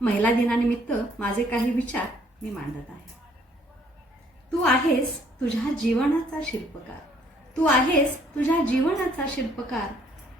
महिला दिनानिमित्त माझे काही विचार मी मांडत आहे. तू आहेस तुझ्या जीवनाचा शिल्पकार. तू आहेस तुझ्या जीवनाचा शिल्पकार.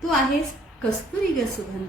तू आहेस कस्तुरी ग सुगंध.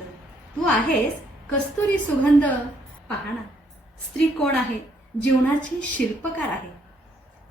तू आहेस कस्तुरी सुगंध. पाहणा स्त्री कोण आहे? जीवनाची शिल्पकार आहे.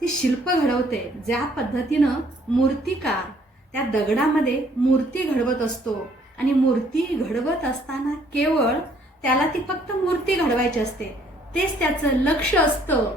ती शिल्प घडवते ज्या पद्धतीनं मूर्तिकार त्या दगडामध्ये मूर्ती घडवत असतो. आणि मूर्ती घडवत असताना केवळ त्याला ती फक्त मूर्ती घडवायची असते. तेच त्याचं लक्ष असतं.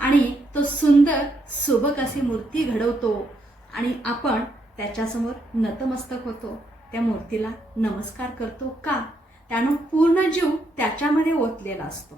आणि तो सुंदर सुबक अशी मूर्ती घडवतो. आणि आपण त्याच्यासमोर नतमस्तक होतो. त्या मूर्तीला नमस्कार करतो का? त्यानं पूर्ण जीव त्याच्यामध्ये ओतलेला असतो.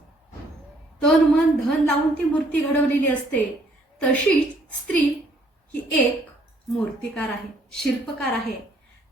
तन मन धन लावून ती मूर्ती घडवलेली असते. तशीच स्त्री ही एक मूर्तिकार आहे शिल्पकार आहे.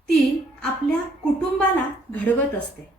ती आपल्या कुटुंबाला घडवत असते.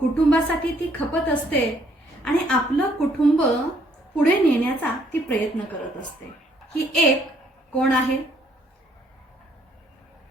कुटुंबासाठी ती खपत असते आणि आपलं कुटुंब पुढे नेण्याचा ती प्रयत्न करत असते. ही एक कोण आहे?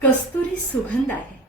कस्तुरी सुगंध आहे.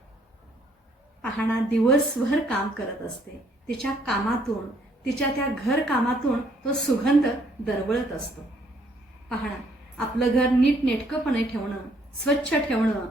पाहणा दिवसभर काम करत असते. तिच्या कामातून तिच्या त्या घर कामातून तो सुगंध दरवळत असतो. पाहणा आपलं घर नीटनेटकंपणे ठेवणं स्वच्छ ठेवणं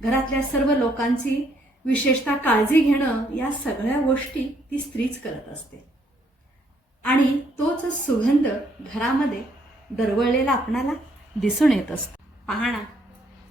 घरातल्या सर्व लोकांची विशेषतः काळजी घेणं या सगळ्या गोष्टी ती स्त्रीच करत असते. आणि तोच सुगंध घरामध्ये दरवळलेला आपणाला दिसून येत असतो. पाहणा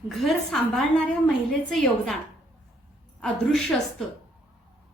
घर सांभाळणाऱ्या महिलेचं योगदान अदृश्य असतं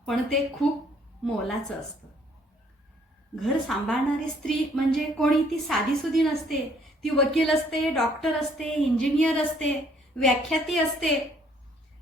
पण ते खूप मोलाचं असतं. घर सांभाळणारी स्त्री म्हणजे कोणी? ती साधीसुधी नसते. ती वकील असते डॉक्टर असते इंजिनियर असते व्याख्याती असते.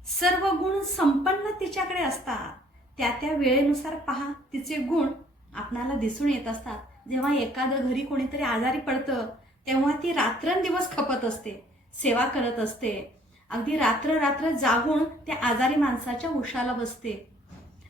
सर्व गुण संपन्न तिच्याकडे असतात. त्या त्या वेळेनुसार पहा तिचे गुण आपणाला दिसून येत असतात. जेव्हा एखादं घरी कोणीतरी आजारी पडतं तेव्हा ती रात्रंदिवस खपत असते सेवा करत असते. अगदी रात्र रात्र जागून त्या आजारी माणसाच्या उशाला बसते.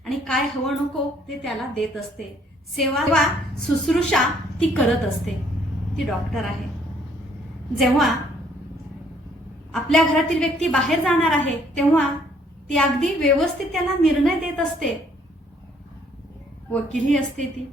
आणि काय हवं नको ते त्याला देत असते. सेवा वा शुश्रूषा ती करत असते. ती डॉक्टर आहे. जेव्हा आपल्या घरातील व्यक्ती बाहेर जाणार आहे तेव्हा ती अगदी व्यवस्थित त्याला निर्णय देत असते. वकीलही असते ती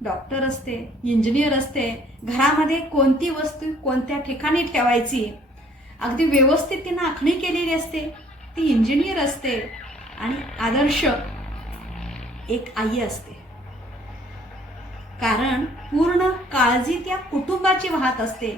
डॉक्टर असते इंजिनियर असते घरामध्ये कोणती वस्तू कोणत्या ठिकाणी ठेवायची? अगदी व्यवस्थित तिनं आखणी केलेली असते. ती इंजिनियर असते आणि आदर्श एक आई असते. कारण पूर्ण काळजी त्या कुटुंबाची वाहत असते.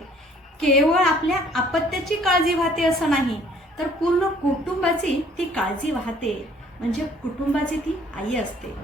केवळ आपल्या अपत्याची काळजी वाहते असं नाही तर पूर्ण कुटुंबाची ती काळजी वाहते. म्हणजे कुटुंबाची ती आई असते.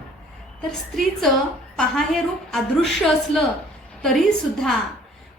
तर स्त्रीचं पहा हे रूप अदृश्य असलं तरी सुद्धा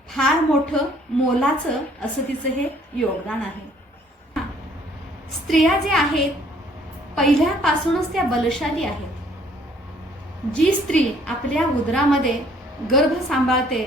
फार मोठं मोलाचं असं तिचं हे योगदान आहे. स्त्रिया जे आहेत पहिल्यापासूनच त्या बलशाली आहेत. जी स्त्री आपल्या उदरामध्ये गर्भ सांभाळते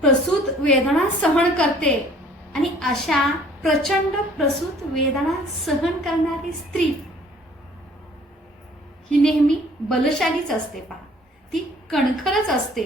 प्रसूत वेदना सहन करते. आणि अशा प्रचंड प्रसूत वेदना सहन करणारी स्त्री ही नेहमी बलशालीच असते पहा. ती कणखरच असते.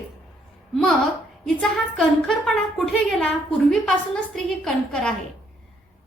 मग हिचा हा कणखरपणा कुठे गेला? पूर्वीपासूनच स्त्री ही कणखर आहे.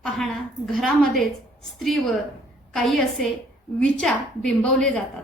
पाहणा घरामध्येच स्त्रीवर काही असे विचार बिंबवले जातात.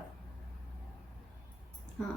हां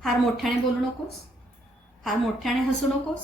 फार मोठ्याने बोलू नकोस. फार मोठ्याने हसू नकोस.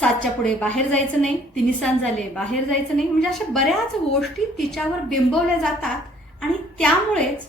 सातच्या पुढे बाहेर जायचं नाही तिनिसान झाले बाहेर जायचं नाही. म्हणजे अशा बऱ्याच गोष्टी तिच्यावर बिंबवल्या जातात आणि त्यामुळेच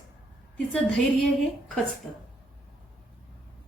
तिचं धैर्य हे खचतं.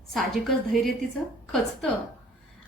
साहजिकच धैर्य तिचं खचतं.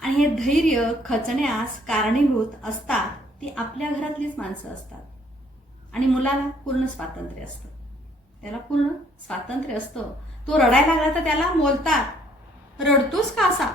आणि हे धैर्य खचण्यास कारणीभूत असतात ती आपल्या घरातलीच माणसं असतात. आणि मुलाला पूर्ण स्वातंत्र्य असतं. त्याला पूर्ण स्वातंत्र्य असतं. तो रडायला लागला तर त्याला बोलतात रडतोस का असा?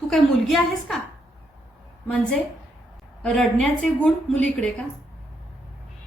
तू काय मुलगी आहेस का? म्हणजे रडण्याचे गुण मुलीकडे का?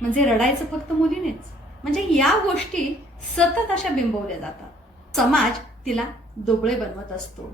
म्हणजे रडायचं फक्त मुलीनेच. म्हणजे या गोष्टी सतत अशा बिंबवल्या जातात. समाज तिला दुबळे बनवत असतो.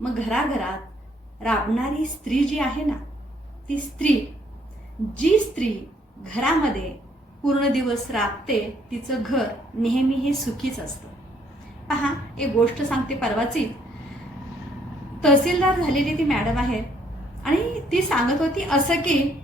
मग घराघरात राबणारी स्त्री जी आहे ना ती स्त्री जी स्त्री घरामध्ये पूर्ण दिवस राबते तिचं घर नेहमी हे सुखीच असतं. पहा एक गोष्ट सांगते परवाचीच तहसीलदार झालेली ती मॅडम आहे. आणि ती सांगत होती असं की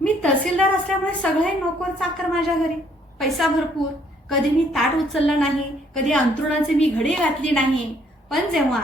मी तहसीलदार असल्यामुळे सगळे नोकर चाकर माझ्या घरी. पैसा भरपूर. कधी मी ताट उचललं नाही कधी अंतरुणाचे मी घडी घातली नाही. पण जेव्हा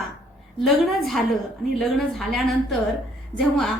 लग्न झालं आणि लग्न झाल्यानंतर जेव्हा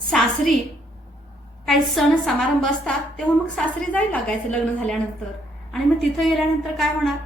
सासरी काही सण समारंभ असतात तेव्हा मग सासरी जायला लागायचं लग्न झाल्यानंतर. आणि मग तिथं गेल्यानंतर काय होणार?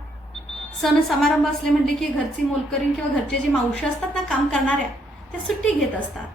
सण समारंभ असले म्हटले की घरची मोलकरीण किंवा घरचे जे मावशी असतात ना काम करणाऱ्या त्या सुट्टी घेत असतात.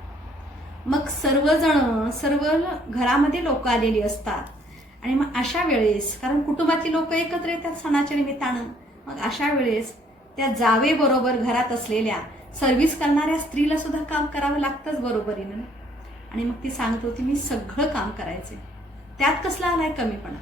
मग सर्वजण सर्व घरामध्ये लोक आलेली असतात. आणि मग अशा वेळेस कारण कुटुंबातली लोक एकत्र येतात सणाच्या निमित्तानं मग अशा वेळेस त्या जावेबरोबर घरात असलेल्या सर्व्हिस करणाऱ्या स्त्रीला सुद्धा काम करावं लागतंच बरोबरीनं. आणि मग ती सांगत होती मी सगळं काम करायचे त्यात कसला आलाय कमीपणा?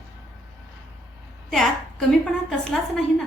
त्यात कमीपणा कसलाच नाही ना.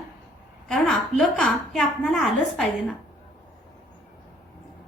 कारण आपलं काम हे आपणाला आलंच पाहिजे ना.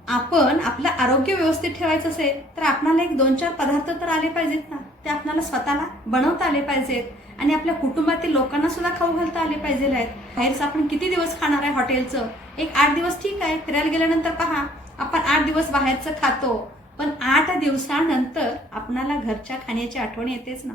आपण आपलं आरोग्य व्यवस्थित ठेवायचं असेल तर आपणाला एक दोन चार पदार्थ तर आले पाहिजेत ना. ते आपणाला स्वतःला बनवता आले पाहिजेत आणि आपल्या कुटुंबातील लोकांना सुद्धा खाऊ घालता आले पाहिजे आहेत बाहेरचं आपण किती दिवस खाणार आहे हॉटेलचं? एक आठ दिवस ठीक आहे. फिरायला गेल्यानंतर पहा आपण आठ दिवस बाहेरचं खातो पण आठ दिवसानंतर आपणाला घरच्या खाण्याची आठवण येतेच ना.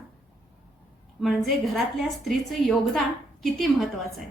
म्हणजे घरातल्या स्त्रीचं योगदान किती महत्वाचं आहे.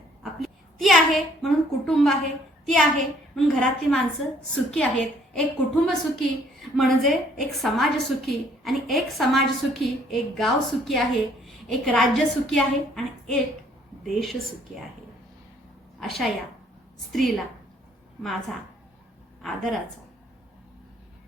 ती आहे म्हणून कुटुंब आहे ती आहे म्हणून घरातली माणसं सुखी आहेत. एक कुटुंब सुखी म्हणजे एक समाज सुखी आणि एक समाज सुखी एक गाव सुखी आहे एक राज्य सुखी आहे आणि एक देश सुखी आहे. अशा या स्त्रीला माझा आदराचा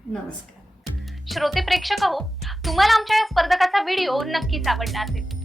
नमस्कार. श्रोते प्रेक्षक हो तुम्हाला आमच्या या स्पर्धकाचा व्हिडिओ नक्कीच आवडला असेल.